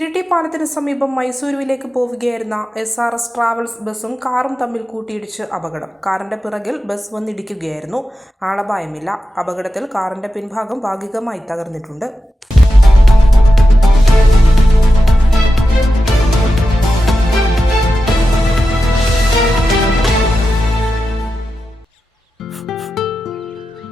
ഇരിട്ടി പാലത്തിന് സമീപം മൈസൂരുവിലേക്ക് പോവുകയായിരുന്ന എസ് ആർ എസ് ട്രാവൽസ് ബസ്സും കാറും തമ്മിൽ കൂട്ടിയിടിച്ച് അപകടം. കാറിന്റെ പിറകിൽ ബസ് വന്നിടിക്കുകയായിരുന്നു. ആളപായമില്ല. അപകടത്തിൽ കാറിന്റെ പിൻഭാഗം ഭാഗികമായി തകർന്നിട്ടുണ്ട്.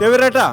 ചെവിരേട്ടാ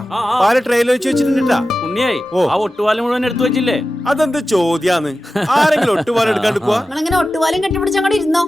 പാല ട്രെയിൽ വെച്ച് വെച്ചിട്ടുണ്ടാ ഉണ്ണിയായി ഓ. ആ ഒട്ടുപാലം മുഴുവൻ എടുത്തു വെച്ചില്ലേ? അതെന്ത് ചോദ്യാന്ന്? ആരെങ്കിലും ഒട്ടുപാലം എടുക്കാണ്ട് പോവാ. നിങ്ങളിങ്ങനെ ഒട്ടുപാലും കെട്ടിപ്പിടിച്ച് അങ്ങോട്ട് ഇരുന്നോ?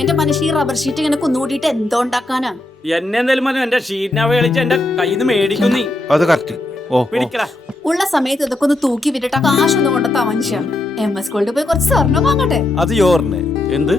എന്റെ മനുഷ്യ ഈ റബ്ബർ ഷീറ്റ് ഇങ്ങനെ കുന്നുകൂട്ടിയിട്ട് എന്തോ ഉണ്ടാക്കാനാ? എന്നെ എന്തായാലും മതി എന്റെ ഷീറ്റിനെ കളിച്ച് എന്റെ കയ്യിൽ നിന്ന് മേടിക്കും നീ. അത് കറക്റ്റ് ഓ. പിടിക്കടാ. ഉള്ള സമയത്ത് ഇതൊക്കെ ഒന്ന് തൂക്കി വിട്ടിട്ട് ആ കാശൊന്നും കൊണ്ടെത്താ മനുഷ്യ. എം എസ് സ്കൂളിൽ പോയി കുറച്ച് സ്വർണം വാങ്ങട്ടെ. അത് യോറിന്. എന്ത്?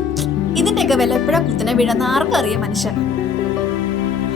ഇതിന്റെയൊക്കെ വില എപ്പോഴാ കുത്തിനെ വീഴുന്ന ആർക്കറിയാം മനുഷ്യ.